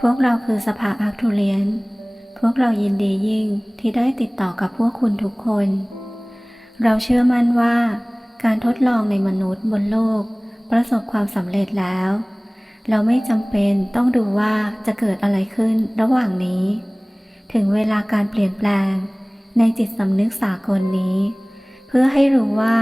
พวกเราคือสภาอาร์ทูเลียน พวกเรายินดียิ่งที่ได้ติดต่อกับพวกคุณทุกคน เราเชื่อมั่นว่า การทดลองในมนุษย์บนโลก ประสบความสำเร็จแล้ว เราไม่จำเป็นต้องดูว่าจะเกิดอะไรขึ้นระหว่างนี้ ถึงเวลาการเปลี่ยนแปลง ในจิตสำนึกสากลนี้ เพื่อให้รู้ว่า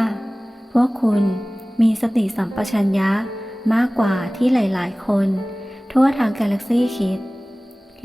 พวกคุณมีสติสัมปชัญญะมากกว่าที่หลาย ๆ คน ทั่วทางกาแล็กซี่คิด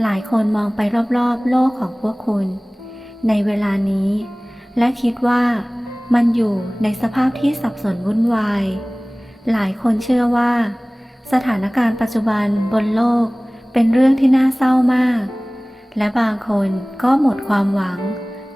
หลายคนมองไปรอบๆ โลกของพวกคุณ ในเวลานี้ และคิดว่ามันอยู่ในสภาพที่สับสนวุ่นวาย หลายคนเชื่อว่า สถานการณ์ปัจจุบันบนโลกเป็นเรื่องที่น่าเศร้ามาก และบางคนก็หมดความหวัง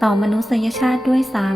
ต่อมนุษยชาติด้วยซ้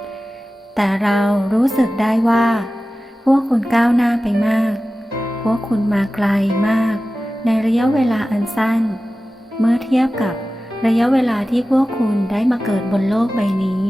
ำแต่เรารู้สึกได้ว่า พวกคุณก้าวหน้าไปมาก พวกคุณมาไกลมาก ในระยะเวลาอันสั้น เมื่อเทียบกับระยะเวลาที่พวกคุณได้มาเกิดบนโลกใบนี้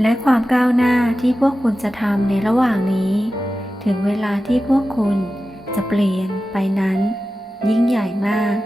และความก้าวหน้าที่พวกคุณจะทำในระหว่างนี้ ถึงเวลาที่พวกคุณจะเปลี่ยนไปนั้น ยิ่งใหญ่มาก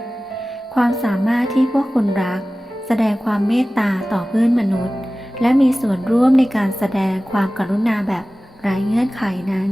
ความสามารถที่พวกคุณรัก แสดงความเมตตาต่อเพื่อนมนุษย์ และมีส่วนร่วมในการแสดงความกรุณาแบบไร้เงื่อนไขนั้น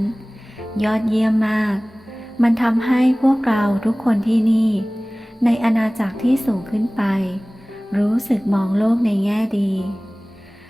ยอดเยี่ยมมาก มันทำให้พวกเราทุกคนที่นี่ ในอาณาจักรที่สูงขึ้นไป รู้สึกมองโลกในแง่ดี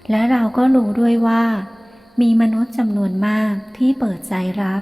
และเราก็รู้ด้วยว่า มีมนุษย์จำนวนมากที่เปิดใจรับ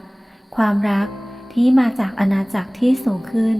ความรักที่มาจากอาณาจักรที่สูงขึ้น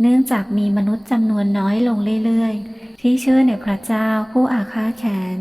เนื่องจากมีมนุษย์จำนวนน้อยลงเรื่อยๆ ที่เชื่อในพระเจ้าผู้อาฆาตแค้น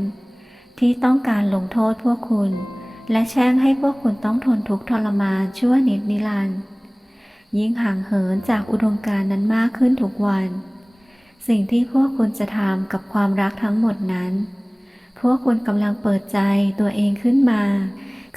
ที่ต้องการลงโทษพวกคุณ และแช่งให้พวกคุณต้องทนทุกข์ทรมานชั่วนิดนิรันดร์ ยิ่งห่างเหินจากอุดมการณ์นั้นมากขึ้นทุกวัน สิ่งที่พวกคุณจะทำกับความรักทั้งหมดนั้น พวกคุณกำลังเปิดใจตัวเองขึ้นมา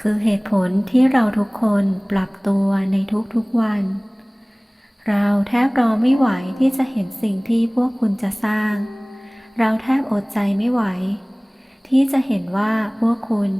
คือเหตุผลที่เราทุกคนปรับตัวในทุกๆวัน เราแทบรอไม่ไหวที่จะเห็นสิ่งที่พวกคุณจะสร้าง เราแทบอดใจไม่ไหว ที่จะเห็นว่าพวกคุณ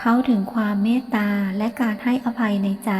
เข้าถึงความเมตตาและการให้อภัยในใจ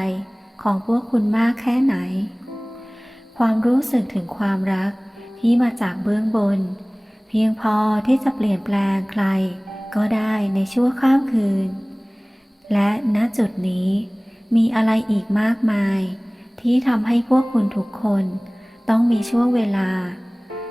ของพวกคุณมากแค่ไหน ความรู้สึกถึงความรักที่มาจากเบื้องบน เพียงพอที่จะเปลี่ยนแปลงใคร ก็ได้ในชั่วข้ามคืน และณจุดนี้มีอะไรอีกมากมาย ที่ทำให้พวกคุณทุกคน ต้องมีช่วงเวลา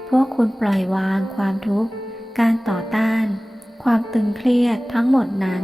พวกคุณปล่อยวางความทุกข์ การต่อต้าน ความตึงเครียดทั้งหมดนั้น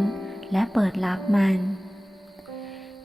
และเปิดรับมัน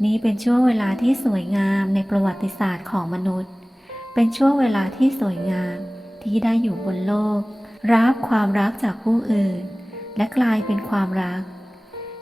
นี่เป็นช่วงเวลาที่สวยงามในประวัติศาสตร์ของมนุษย์ เป็นช่วงเวลาที่สวยงามที่ได้อยู่บนโลก รับความรักจากผู้อื่น และกลายเป็นความรัก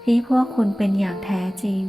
ที่พวกคุณเป็นอย่างแท้จริง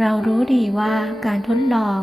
เรารู้ดีว่าการทดลอง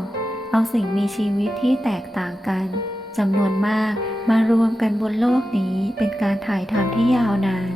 เอาสิ่งมีชีวิตที่แตกต่างกันจำนวนมากมารวมกันบนโลกนี้เป็นการถ่ายทำที่ยาวนาน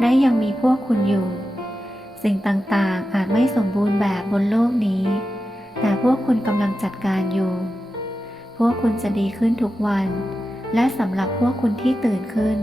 และยังมีพวกคุณอยู่ สิ่งต่างๆอาจไม่สมบูรณ์แบบบนโลกนี้ แต่พวกคุณกำลังจัดการอยู่ พวกคุณจะดีขึ้นทุกวัน และสำหรับพวกคุณที่ตื่นขึ้น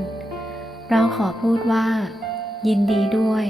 เราขอพูดว่า ยินดีด้วย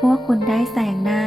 พวกคุณได้แซงหน้า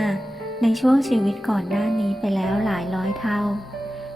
ในช่วงชีวิตก่อนหน้านี้ไปแล้วหลายร้อยเท่า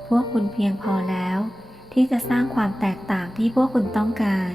พวกคุณเพียงพอแล้ว ที่จะสร้างความแตกต่างที่พวกคุณต้องการ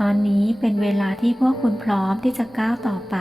ตอนนี้เป็นเวลาที่พวกคุณพร้อมที่จะก้าวต่อไป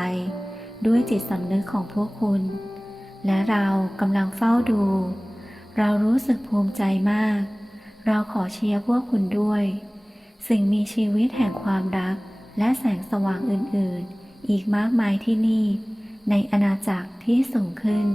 ด้วยจิตสำนึกของพวกคุณ และเรากำลังเฝ้าดู เรารู้สึกภูมิใจมาก เราขอเชียร์พวกคุณด้วย สิ่งมีชีวิตแห่งความรัก และแสงสว่างอื่นๆ อีกมากมายที่นี่ ในอาณาจักรที่สูงขึ้น